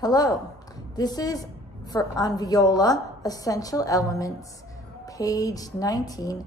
Hello, this is for on viola, essential elements, page 19,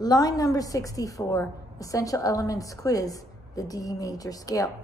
line number 64, essential elements quiz, the D major scale.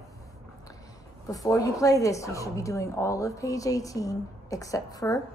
Before you play this, you should be doing all of page 18 except for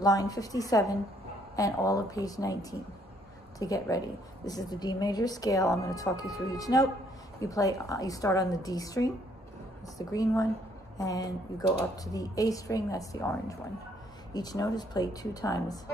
line 57 and all of page 19 to get ready. This is the D major scale. I'm going to talk you through each note. You play, uh, you start on the D string, that's the green one and you go up to the A string, that's the orange one. Each note is played two times.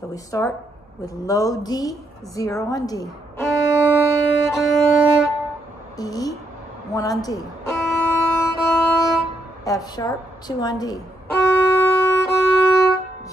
So we start with low D, zero on D. E, one on D. F sharp, two on D.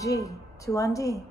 G, two on D.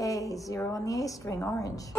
A, zero on the A string, orange.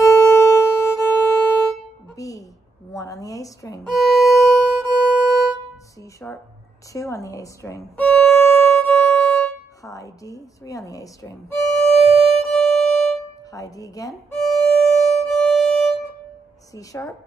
B, one on the A string. C sharp, two on the A string. High D, three on the A string. High D again. C sharp.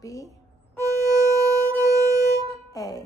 B. A.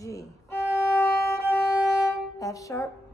G. F sharp.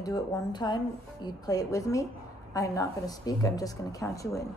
Going to do it one time. You'd play it with me. I'm not going to speak. I'm just going to count you in.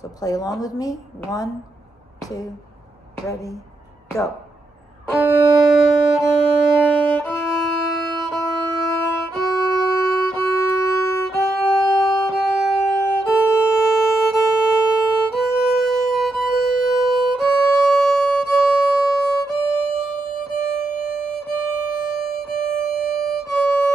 So play along with me. One, two, ready, go.